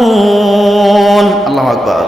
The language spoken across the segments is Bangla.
مكرمون الله أكبر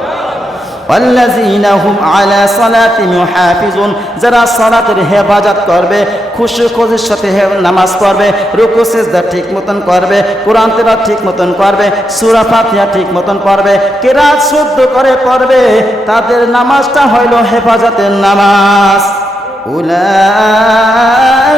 والذين هم على صلاتهم يحافظون যারা সালাতের হেফাজত করবে খুশি খুশির সাথে হে- নামাজ পড়বে রুকু সিজদা ঠিক মতন করবে কোরআন তেলাওয়াত ঠিক মতন করবে সূরা ফাতিহা ঠিক মতন পড়বে কেরাত শুদ্ধ করে পড়বে তাদের নামাজটা হইল হেফাজতের নামাজ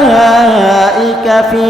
أولئك في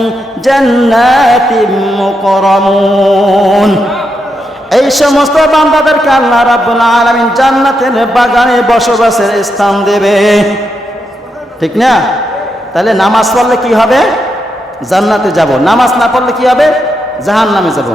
এই সমস্ত বান্দাদেরকে আল্লাহ রাবুল আলমিন জান্নাতের বাগানে বসবাসের স্থান দেবে। ঠিক না? তাহলে নামাজ পড়লে কি হবে? জান্নাতে যাব। নামাজ না পড়লে কি হবে? জাহান্নামে যাব।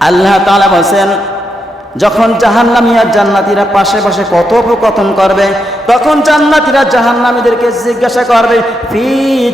আল্লাহ তালা বলছেন যখন জাহান্নামী আর জান্নাতীরা পাশে পাশে কথোপকথন করবে, তখন জান্নাতীরা জাহান্নামীদেরকে জিজ্ঞাসা করবে, ফি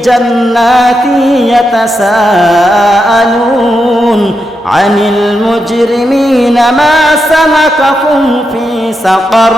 জান্নাতি ইয়াতাসাআলুন আনিল মুজরিমিনা মা সালাকাকুম ফি সাকার?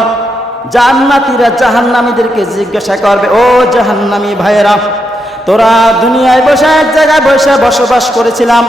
জান্নাতীরা জাহান্নামীদেরকে জিজ্ঞাসা করবে, ও জাহান্নামী ভাইয়েরা, তোরা দুনিয়ায় বসে এক জায়গায় বসে বসবাস করেছিলাম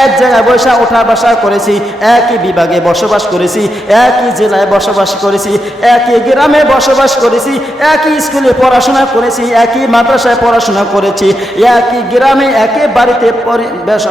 এক জায়গায় বসে ওঠা বসা করেছি, একই বিভাগে বসবাস করেছি, একই জেলায় বসবাস করেছি, একই গ্রামে বসবাস করেছি, একই স্কুলে পড়াশোনা করেছি, একই মাদ্রাসায় পড়াশোনা করেছি, একই গ্রামে একই বাড়িতে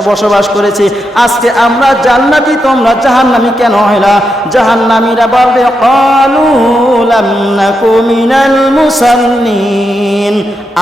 বসবাস করেছি। আজকে আমরা জান্নাতি, তোমরা জাহান্নামি কেন হইলা জাহান্নামীরা বলবে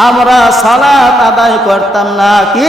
আমরা সালাত আদায় করতাম না কি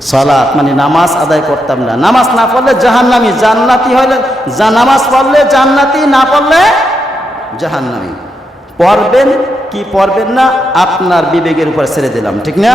সালাত মানে নামাজ আদায় করতাম না। নামাজ না পড়লে জাহান্নামি, জান্নাতি হলে যা নামাজ পড়লে জান্নাতি, না পড়লে জাহান্নামি। পড়বেন কি পড়বেন না, আপনার বিবেকের উপর ছেড়ে দিলাম, ঠিক না?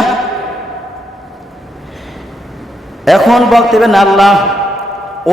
এখন বলতে হবে আল্লাহ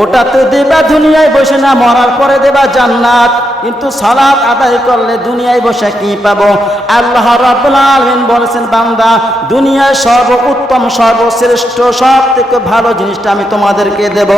ওটা তো দেবা দুনিয়ায় বসে না, মরার পরে দেবা জান্নাত। কিন্তু সালাত আদায় করলে দুনিয়ায় বসে কি পাবো? আল্লাহ রাব্বুল আলামিন বলেছেন, বান্দা দুনিয়ায় সর্বোত্তম, সর্বশ্রেষ্ঠ সব থেকে ভালো জিনিসটা আমি তোমাদেরকে দেব।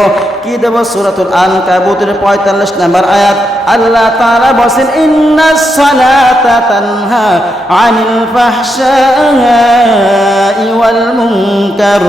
কি দেব? সূরাতুল আনকাবুতের 45 নম্বর আয়াত। আল্লাহ তাআলা বলেন ইন্নাস সালাতা তানহা আনিল ফাহশাই ওয়াল মুনকার।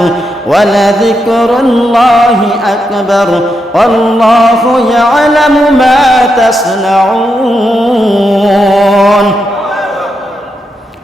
ولذكر الله أكبر والله يعلم ما تصنعون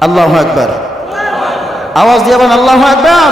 الله أكبر আওয়াজ দিয়ে বলেন আল্লাহ আকবর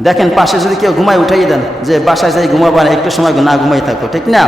দেখেন পাশে যদি কেউ ঘুমায় উঠাই দেন যে বাসায় যাই ঘুমাবো না একটু সময় না ঘুমাই থাকো ঠিক না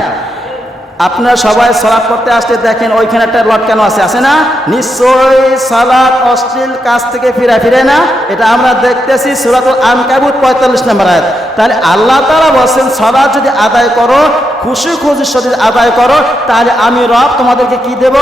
আপনারা সবাই সালাদ করতে আসতে দেখেন ওইখানে একটা লটকানো আছে আছে না? নিশ্চয়ই সালাদ অশ্লীল কাজ থেকে ফিরে ফিরে না। এটা আমরা দেখতেছি সুরাতুল আনকাবুত পঁয়তাল্লিশ নম্বর আয়াত। তাহলে আল্লাহ তারা বলছেন সালাদ যদি আদায় করো, খুশি খুশির সাথে আদায় করো, তাহলে আমি রব তোমাদেরকে কি দেব?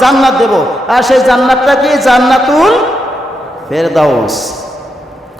জান্নাত দেব। আর সেই জান্নাতটা কি? জান্নাতুল ফেরদাউস।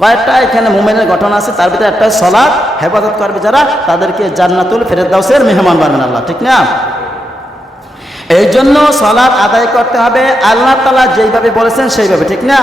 কয়েকটা এখানে মোমেনের ঘটনা আছে, তার ভিতরে একটা সলাদ হেফাজত করবে যারা, তাদেরকে জান্নাতুল ফেরদাউসের মেহমান বানবেন আল্লাহ, ঠিক না? এই জন্য সলাদ আদায় করতে হবে, আল্লাহ তালা যেইভাবে বলেছেন সেইভাবে, ঠিক না?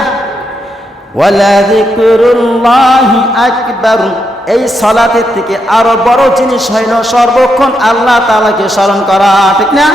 এই সলাতের থেকে আরও বড় জিনিস হইল সর্বক্ষণ আল্লাহ তালাকে স্মরণ করা, ঠিক না?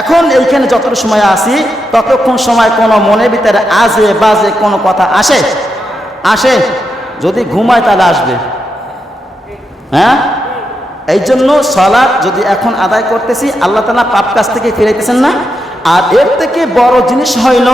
এখন এইখানে যত সময় আসি ততক্ষণ সময় কোনো মনের ভিতরে আজে বাজে কোনো কথা আসে আসে? যদি ঘুমায় তাহলে আসবে। হ্যাঁ? এই জন্য সলাৎ যদি এখন আদায় করতেছি, আল্লাহ তালা পাপ কাছ থেকে ফিরাইতেছেন না। আর এর থেকে বড় জিনিস হইল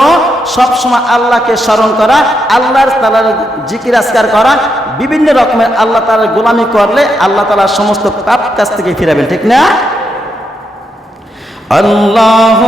সব সময় আল্লাহকে স্মরণ করা, আল্লাহর তালার জিকির আজকার করা, বিভিন্ন রকমের আল্লাহ তালার গোলামি করলে আল্লাহ তালার সমস্ত পাপ কাছ থেকে ফিরাবেন, ঠিক না? আল্লাহ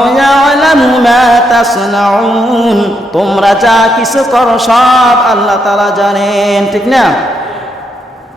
তোমরা যা কিছু করো, সব আল্লাহ তাআলা জানেন, ঠিক না?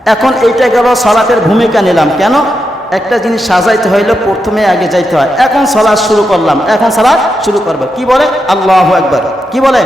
এখন এইটা গেল সলাতের ভূমিকা নিলাম। কেন? একটা জিনিস সাজাইতে হইলে প্রথমে আগে যাইতে হয়। এখন সলাৎ শুরু করলাম। এখন সালাত শুরু করব। কি বলে? আল্লাহ একবার কি বলে?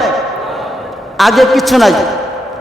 আগে কিচ্ছু নাই।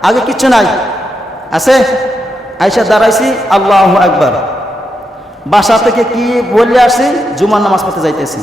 আগে কিচ্ছু নাই। আছে? আইসা দাঁড়াইছি। আল্লাহ একবার বাসা থেকে কি বলে আসছি জুমার নামাজ পড়তে যাইতেছি।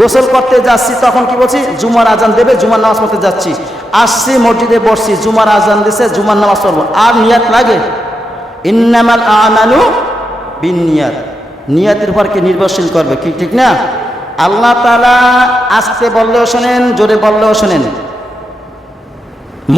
গোসল করতে যাচ্ছি, তখন কি বলছি? জুমার আজান দেবে, জুমার নামাজ পড়তে যাচ্ছি। আসছি, মসজিদে বসছি, জুমার আজান দিছে, জুমার নামাজ পড়ব। আর নিয়াত লাগে? ইন্নামাল আমালু বিন নিয়াত নিয়াতের উপর কে নির্ভরশীল করবে, কি ঠিক না? আল্লাহ তালা আসতে বললেও শোনেন, জোরে বললেও শোনেন।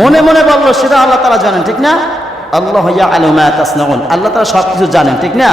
মনে মনে বলল, সেটা আল্লাহ তালা জানেন, ঠিক না? আল্লাহ আলমা তাসনাউন। আল্লাহ তারা সব কিছু জানেন, ঠিক না?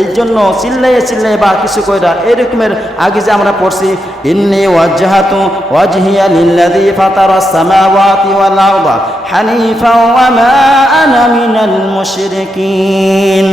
এই জন্য চিল্লাইয়ে চিল্লাই বা কিছু কইরা এরকমের আগে যে আমরা পড়ছি, ইন্নি ওয়াজহাতু ওয়াজহিয়া লিল্লাযী ফাতারাস সামাওয়াতি ওয়াল আরদা হানিফা ওয়া মা আনা মিনাল মুশরিকিন।